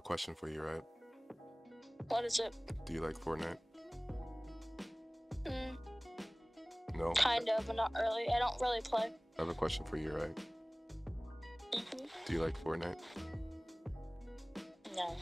a question for you, right? What is it? Do you like Fortnite? Mm, No. kind of, but not really. I don't really play. I have a question for you, right? hmm Do you like Fortnite? No.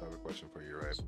I have a question for you, right?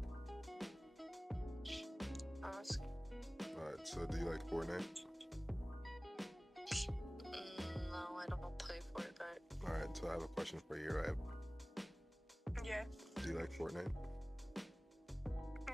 Ask. Alright, so do you like Fortnite? Mm, no, I don't play Fortnite. Alright, so I have a question for you, right? Yeah. Do you like Fortnite?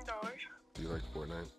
No. Do you like Fortnite?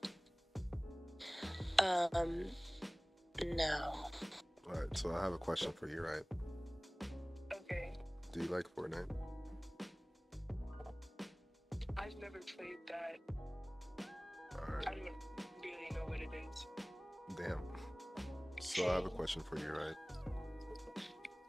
Um, no. Alright, so I have a question for you, right? Okay, Do you like Fortnite? I've never played that. Alright, I don't really know what it is. damn. So I have a question for you, right?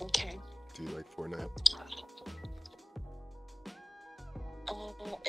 Okay. Do you like Fortnite?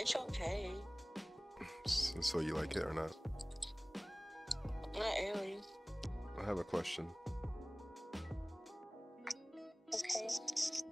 It's okay. S- So you like it or not? Not really. I have a question. Okay.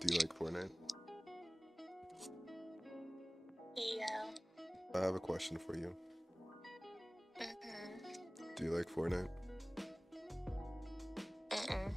Do you like Fortnite? Yeah. I have a question for you. Mm-mm. Do you like Fortnite? Mm-mm.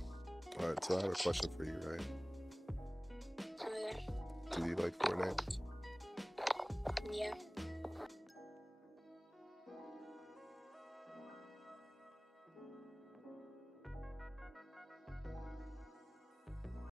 Alright, so I have a question for you, right? Okay. Do you like Fortnite? Yeah.